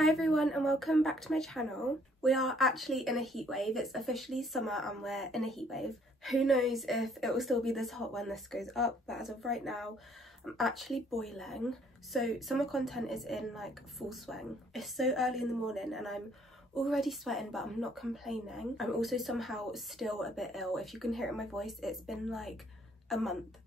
Hi everyone and welcome back to my channel. We are actually in a heat wave. It's officially summer and we're in a heat wave. Who knows if it will still be this hot when this goes up but as of right now I'm actually boiling. So summer content is in like full swing. It's so early in the morning and I'm already sweating but I'm not complaining. I'm also somehow still a bit ill. If you can hear it in my voice it's been like a month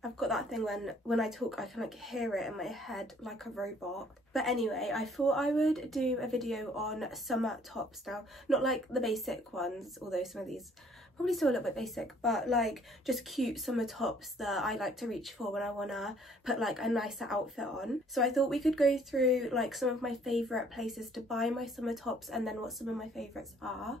I've got that thing when when I talk I can like hear it in my head like a robot. But anyway, I thought I would do a video on summer tops now. Not like the basic ones, although some of these probably still a little bit basic, but like just cute summer tops that I like to reach for when I wanna put like a nicer outfit on. So I thought we could go through like some of my favourite places to buy my summer tops and then what some of my favourites are.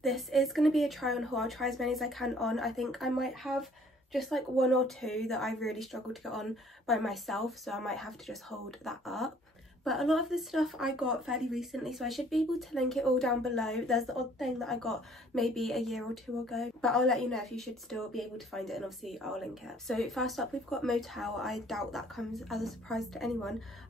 This is going to be a try on haul. I'll try as many as I can on. I think I might have just like one or two that I really struggled to get on by myself so I might have to just hold that up. But a lot of this stuff I got fairly recently so I should be able to link it all down below. There's the odd thing that I got maybe a year or two ago but I'll let you know if you should still be able to find it and obviously I'll link it so first up we've got Motel. I doubt that comes as a surprise to anyone.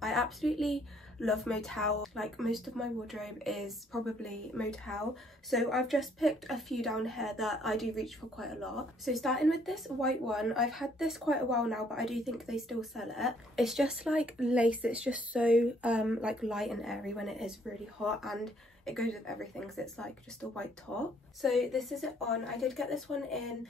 I absolutely love Motel. Like most of my wardrobe is probably Motel. So I've just picked a few down here that I do reach for quite a lot. So starting with this white one, I've had this quite a while now, but I do think they still sell it. It's just like lace. It's just so um like light and airy when it is really hot and it goes with everything because it's like just a white top. So this is it on. I did get this one in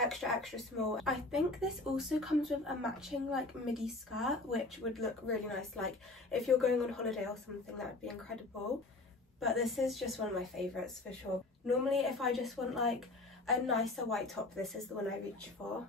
extra extra small i think this also comes with a matching like midi skirt which would look really nice like if you're going on holiday or something that would be incredible but this is just one of my favorites for sure normally if i just want like a nicer white top this is the one i reach for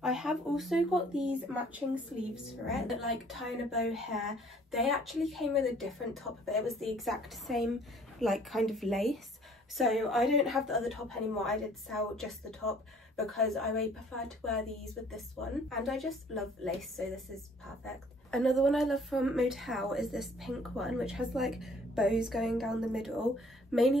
I have also got these matching sleeves for it that like tie in a bow here. They actually came with a different top but it was the exact same like kind of lace. So I don't have the other top anymore. I did sell just the top because I really prefer to wear these with this one and I just love lace so this is perfect. Another one I love from Motel is this pink one which has like bows going down the middle. Mainly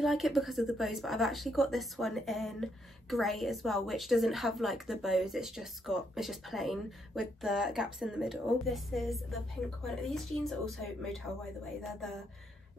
like it because of the bows but I've actually got this one in grey as well which doesn't have like the bows it's just got it's just plain with the gaps in the middle. This is the pink one. These jeans are also Motel by the way they're the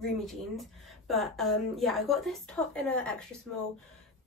roomy jeans but um yeah I got this top in an extra small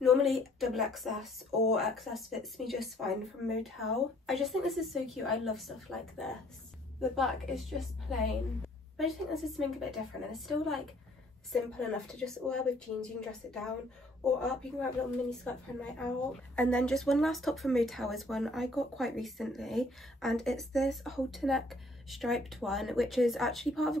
Normally double XS or XS fits me just fine from Motel. I just think this is so cute. I love stuff like this. The back is just plain. I just think this is something a bit different and it's still like simple enough to just wear with jeans. You can dress it down or up. You can wear a little mini skirt for a night out. And then just one last top from Motel is one I got quite recently and it's this halter neck striped one which is actually part of a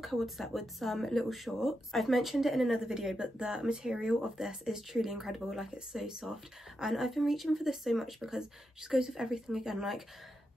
cord set with some little shorts. I've mentioned it in another video but the material of this is truly incredible. Like it's so soft. And i've been reaching for this so much because it just goes with everything again. Like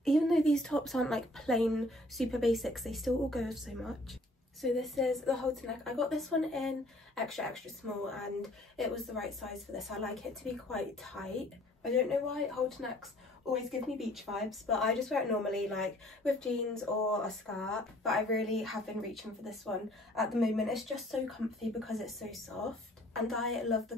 even though these tops aren't like plain super basics they still all go with so much. So this is the halter neck. I got this one in extra extra small and it was the right size for this. I like it to be quite tight. I don't know why halter necks always give me beach vibes but I just wear it normally like with jeans or a skirt but I really have been reaching for this one at the moment it's just so comfy because it's so soft and I love the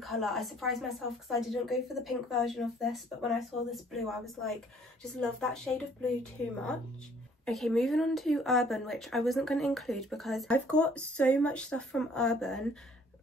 colour. I surprised myself because I didn't go for the pink version of this but when I saw this blue I was like just love that shade of blue too much. Okay, moving on to Urban, which I wasn't going to include because I've got so much stuff from Urban,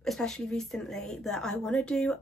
especially recently, that I want to do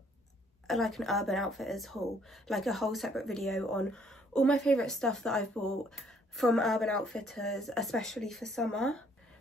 like an urban outfitters haul like a whole separate video on all my favorite stuff that i've bought from urban outfitters especially for summer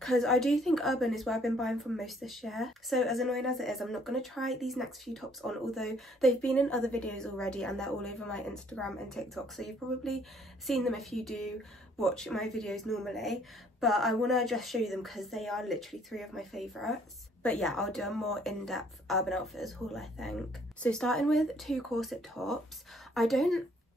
because I do think Urban is where I've been buying from most this year. So as annoying as it is, I'm not going to try these next few tops on, although they've been in other videos already and they're all over my Instagram and TikTok. So you've probably seen them if you do watch my videos normally. But I want to just show you them because they are literally three of my favourites. But yeah, I'll do a more in-depth Urban Outfitters haul, I think. So starting with two corset tops, I don't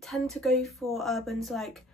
tend to go for Urban's like,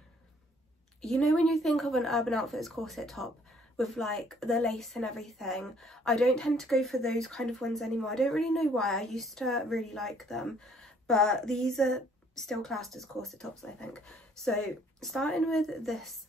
you know when you think of an Urban Outfitters corset top with like the lace and everything, I don't tend to go for those kind of ones anymore. I don't really know why, I used to really like them. But these are still classed as corset tops, I think. So starting with this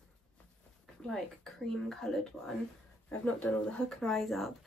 like cream coloured one, I've not done all the hook and eyes up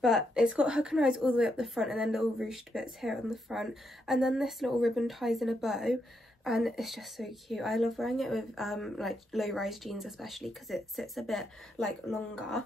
but it's got hook and eyes all the way up the front and then little ruched bits here on the front. And then this little ribbon ties in a bow. And it's just so cute. I love wearing it with um like low rise jeans especially because it sits a bit like longer.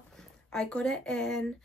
I got it in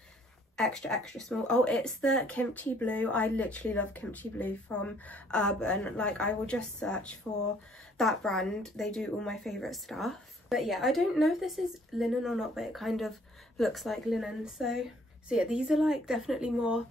extra extra small. Oh it's the kimchi blue. I literally love kimchi blue from urban. Like i will just search for that brand. They do all my favorite stuff. But yeah i don't know if this is linen or not but it kind of looks like linen. So so yeah these are like definitely more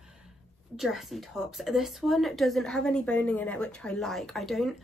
dressy tops. This one doesn't have any boning in it which i like. I don't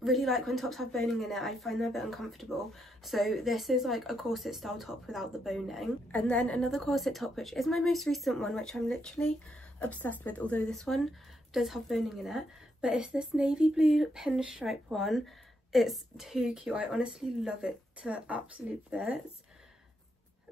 really like when tops have boning in it. I find them a bit uncomfortable. So this is like a corset style top without the boning. And then another corset top which is my most recent one which i'm literally obsessed with although this one does have boning in it. But it's this navy blue pinstripe one. It's too cute. I honestly love it to absolute bits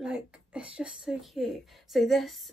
like it's just so cute. So this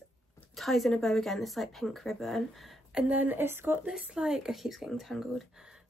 ties in a bow again this like pink ribbon. And then it's got this like it keeps getting tangled.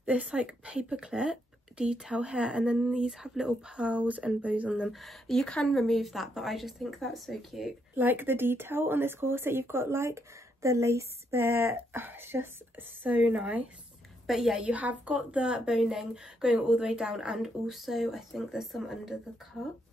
This like paper clip detail here and then these have little pearls and bows on them. You can remove that but i just think that's so cute. Like the detail on this corset you've got like the lace bit. Ah, it's just so nice. But yeah you have got the boning going all the way down and also i think there's some under the cups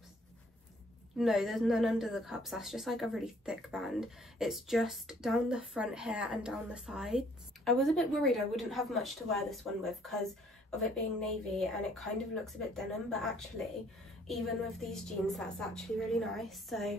no there's none under the cups. That's just like a really thick band. It's just down the front here and down the sides. I was a bit worried I wouldn't have much to wear this one with because of it being navy and it kind of looks a bit denim but actually even with these jeans that's actually really nice. So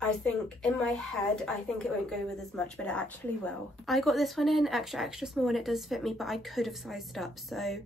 I think in my head I think it won't go with as much but it actually will. I got this one in extra extra small and it does fit me but I could have sized up. So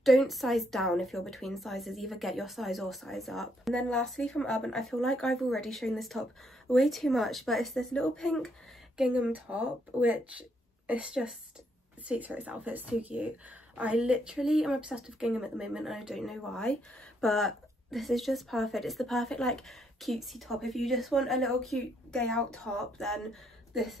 don't size down if you're between sizes either get your size or size up. And then lastly from urban i feel like i've already shown this top way too much but it's this little pink gingham top which it's just speaks for itself it's too cute. I literally am obsessed with gingham at the moment and i don't know why but this is just perfect. It's the perfect like cutesy top. If you just want a little cute day out top then this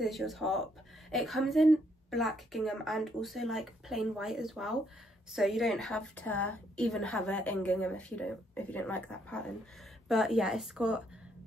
is your top. It comes in black gingham and also like plain white as well so you don't have to even have it in gingham if you don't if you don't like that pattern but yeah it's got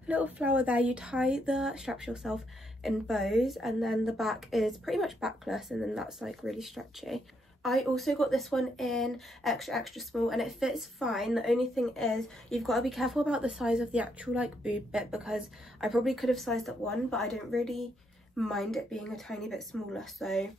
a little flower there you tie the straps yourself in bows and then the back is pretty much backless and then that's like really stretchy. I also got this one in extra extra small and it fits fine. The only thing is you've got to be careful about the size of the actual like boob bit because I probably could have sized up one but I don't really mind it being a tiny bit smaller so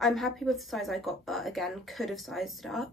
I'm happy with the size I got but again could have sized it up.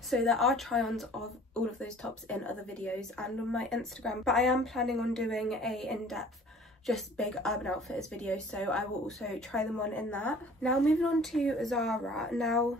So there are try-ons of all of those tops in other videos and on my Instagram but I am planning on doing a in-depth just big Urban Outfitters video so I will also try them on in that. Now moving on to Zara. Now,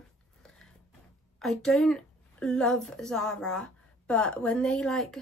I don't love Zara, but when they like,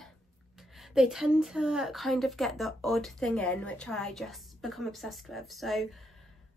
they tend to kind of get the odd thing in, which I just become obsessed with. So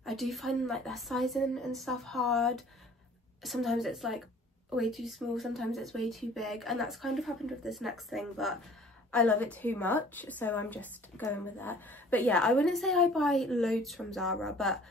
I do find like their sizing and stuff hard. Sometimes it's like way too small, sometimes it's way too big, and that's kind of happened with this next thing, but I love it too much so I'm just going with that but yeah I wouldn't say I buy loads from Zara but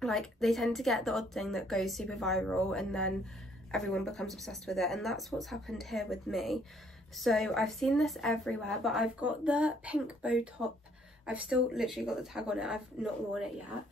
like they tend to get the odd thing that goes super viral and then everyone becomes obsessed with it and that's what's happened here with me so I've seen this everywhere but I've got the pink bow top. I've still literally got the tag on it. I've not worn it yet.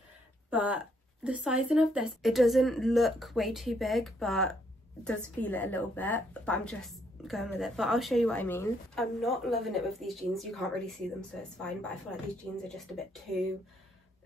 But the sizing of this it doesn't look way too big but does feel it a little bit. But I'm just going with it. But I'll show you what I mean. I'm not loving it with these jeans. You can't really see them so it's fine. But I feel like these jeans are just a bit too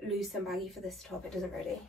loose and baggy for this top. It doesn't really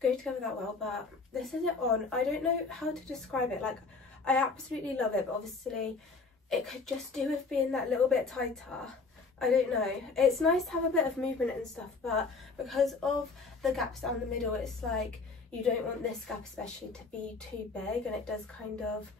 go together that well. But this is it on. I don't know how to describe it. Like I absolutely love it but obviously it could just do with being that little bit tighter I don't know it's nice to have a bit of movement and stuff but because of the gaps down the middle it's like you don't want this gap especially to be too big and it does kind of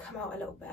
come out a little bit.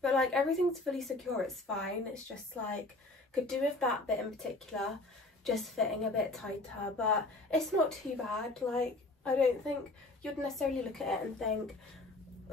But like everything's fully secure, it's fine. It's just like, could do with that bit in particular, just fitting a bit tighter, but it's not too bad. Like, I don't think you'd necessarily look at it and think,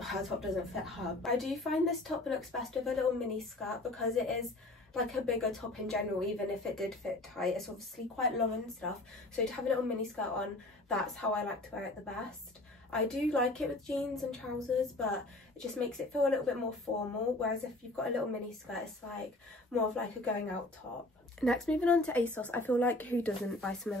her top doesn't fit her. I do find this top looks best with a little mini skirt because it is like a bigger top in general even if it did fit tight. It's obviously quite long and stuff. So to have a little mini skirt on that's how I like to wear it the best. I do like it with jeans and trousers but it just makes it feel a little bit more formal whereas if you've got a little mini skirt it's like more of like a going out top. Next moving on to ASOS, I feel like who doesn't buy some of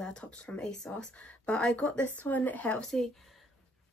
their tops from ASOS? But I got this one here. Obviously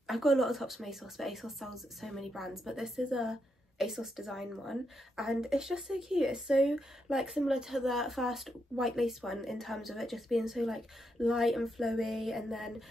I've got a lot of tops from ASOS but ASOS sells so many brands but this is a ASOS design one and it's just so cute. It's so like similar to the first white lace one in terms of it just being so like light and flowy and then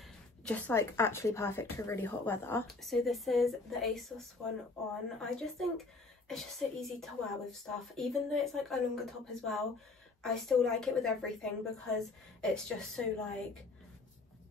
just like actually perfect for really hot weather. So this is the ASOS one on. I just think it's just so easy to wear with stuff even though it's like a longer top as well. I still like it with everything because it's just so like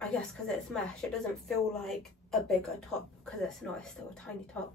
I guess because it's mesh it doesn't feel like a bigger top because it's not it's still a tiny top.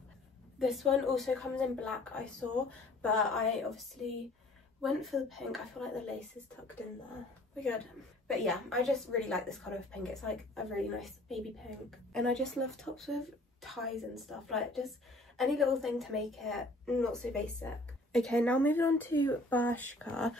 This one also comes in black I saw but I obviously went for the pink. I feel like the lace is tucked in there. We're good. But yeah I just really like this colour of pink. It's like a really nice baby pink. And I just love tops with ties and stuff like just any little thing to make it not so basic. Okay now moving on to Bershka.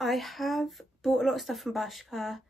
I have bought a lot of stuff from Bershka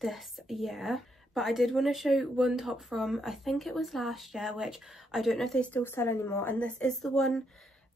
this year but I did want to show one top from I think it was last year which I don't know if they still sell anymore and this is the one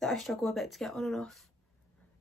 that I struggle a bit to get on and off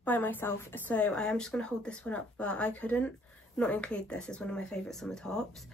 by myself so I am just going to hold this one up but I couldn't not include this as one of my favourite summer tops.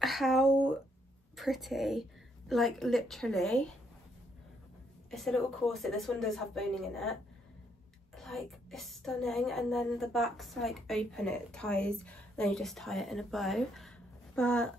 How pretty like literally it's a little corset this one does have boning in it like it's stunning and then the back's like open it ties then you just tie it in a bow. But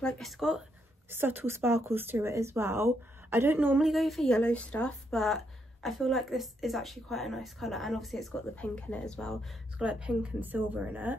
like it's got subtle sparkles to it as well. I don't normally go for yellow stuff but i feel like this is actually quite a nice color and obviously it's got the pink in it as well. It's got like pink and silver in it.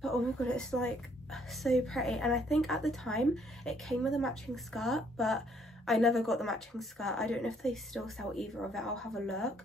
But oh my god it's like so pretty. And i think at the time it came with a matching skirt but i never got the matching skirt. I don't know if they still sell either of it. I'll have a look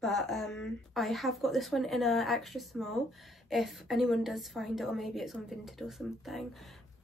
but um i have got this one in a extra small. If anyone does find it or maybe it's on Vinted or something.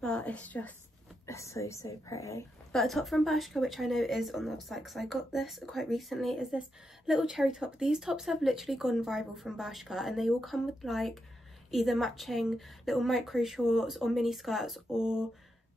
But it's just so so pretty. But a top from Bershka which I know is on the website because I got this quite recently is this little cherry top. These tops have literally gone viral from Bershka and they all come with like either matching little micro shorts or mini skirts or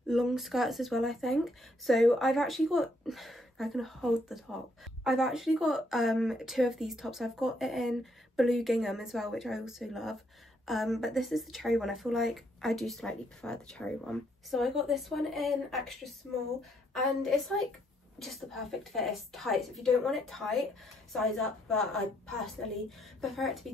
long skirts as well I think. So I've actually got I can hold the top I've actually got um two of these tops I've got it in blue gingham as well which I also love um, but this is the cherry one. I feel like I do slightly prefer the cherry one. So I got this one in extra small and it's like just the perfect fit. It's tight. So if you don't want it tight, size up. But I personally prefer it to be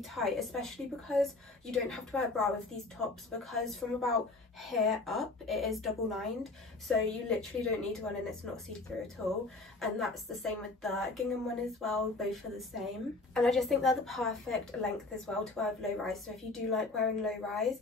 tight, especially because you don't have to wear a bra with these tops because from about here up it is double lined so you literally don't need one and it's not see-through at all and that's the same with the gingham one as well both are the same and I just think they're the perfect length as well to wear with low rise so if you do like wearing low rise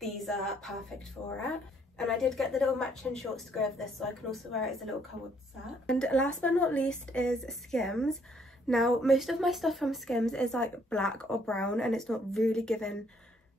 these are perfect for it and I did get the little matching shorts to go with this so I can also wear it as a little covered set. And last but not least is Skims. Now most of my stuff from Skims is like black or brown and it's not really giving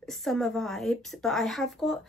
summer vibes but I have got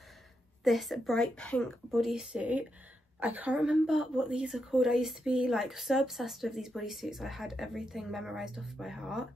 this bright pink bodysuit. I can't remember what these are called. I used to be like so obsessed with these bodysuits. I had everything memorized off by heart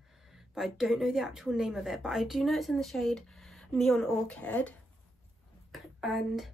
but I don't know the actual name of it but I do know it's in the shade Neon Orchid and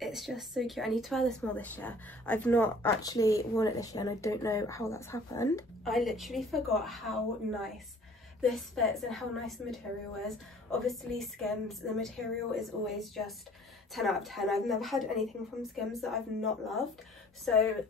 it's just so cute. I need to wear this more this year. I've not actually worn it this year and I don't know how that's happened. I literally forgot how nice this fits and how nice the material is. Obviously Skims, the material is always just 10 out of 10. I've never had anything from Skims that I've not loved. So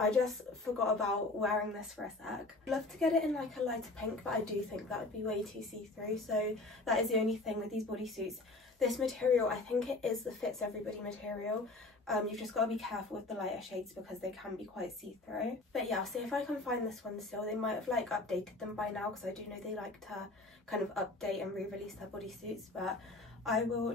I just forgot about wearing this for a sec. I'd love to get it in like a lighter pink, but I do think that would be way too see-through. So that is the only thing with these bodysuits. This material, I think it is the fits everybody material. Um, you've just got to be careful with the lighter shades because they can be quite see-through. But yeah, I'll see if I can find this one still. They might have like updated them by now because I do know they like to kind of update and re-release their bodysuits. But I will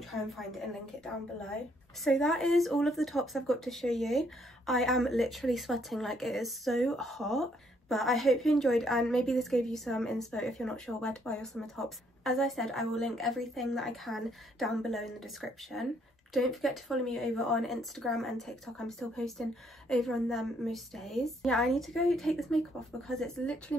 try and find it and link it down below. So that is all of the tops I've got to show you. I am literally sweating like it is so hot but I hope you enjoyed and maybe this gave you some inspo if you're not sure where to buy your summer tops. As I said, I will link everything that I can down below in the description. Don't forget to follow me over on Instagram and TikTok. I'm still posting over on them most days. Yeah, I need to go take this makeup off because it's literally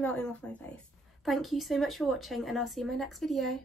melting off my face. Thank you so much for watching and I'll see you in my next video.